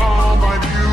all my beauty.